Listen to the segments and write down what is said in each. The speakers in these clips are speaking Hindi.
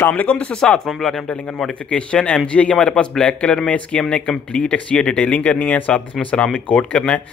वालेकुम दिस साथ from Blarium detailing and modification M G हमारे पास ब्लैक कलर में इसकी हमने कंप्लीट एक्सटीरियर डिटेलिंग करनी है। साथ इसमें सरामिक कोट करना है।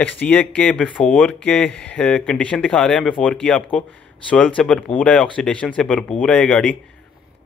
एक्सटीरियर के बिफोर के कंडीशन दिखा रहे हैं। बिफोर की आपको सोयल से भरपूर है ऑक्सीडेशन से भरपूर है ये गाड़ी।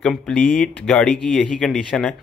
कंप्लीट गाड़ी की यही कंडीशन है।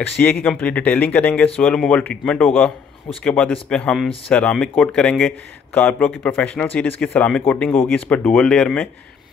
एक्सटीरियर की कंप्लीट डिटेलिंग करेंगे सोयल रिमूवल ट्रीटमेंट होगा। उसके बाद इस पर हम सरामिक कोट करेंगे। कारप्रो की प्रोफेशनल सीरीज़ की सरामिक कोटिंग होगी इस पर डुअल लेयर में।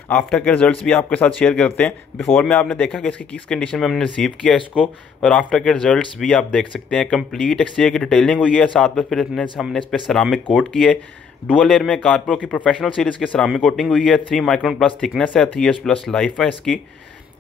आफ्टर के रिजल्ट्स भी आपके साथ शेयर करते हैं। बिफोर में आपने देखा कि इसकी किस कंडीशन में हमने रिसीव किया है इसको, और आफ्टर के रिजल्ट्स भी आप देख सकते हैं। कंप्लीट एक्सटीरियर की डिटेलिंग हुई है, साथ में फिर हमने इस पर सरामिक कोट की है। डुअल एयर में कारप्रो की प्रोफेशनल सीरीज़ की सरामिक कोटिंग हुई है। थ्री माइक्रोन प्लस थिकनेस है थ्री ईयर्स प्लस लाइफ है इसकी।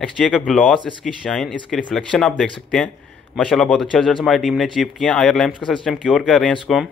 एक्सटीरियर का ग्लॉस इसकी शाइन इसकी रिफ्लेक्शन आप देख सकते हैं। माशाल्लाह, बहुत अच्छे रिज़ल्ट हमारी टीम ने अचीव किए हैं। आयर लैम्प्स का सिस्टम क्योर कर रहे हैं इसको हम।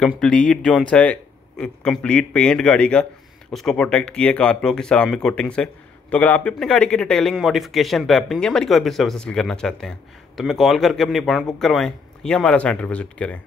कंप्लीट जो है कंप्लीट पेंट गाड़ी का, उसको प्रोटेक्ट किया कारप्रो की सरामिक कोटिंग से। तो अगर आप भी अपनी गाड़ी की डिटेलिंग मॉडिफिकेशन रैपिंग या हमारी कोई भी सर्विस करना चाहते हैं तो मैं कॉल करके अपनी अपॉइंट बुक करवाएँ। या हमारा सेंटर विज़िट करें।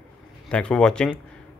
थैंक्स फॉर वॉचिंग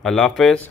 अल्लाह हाफिज़।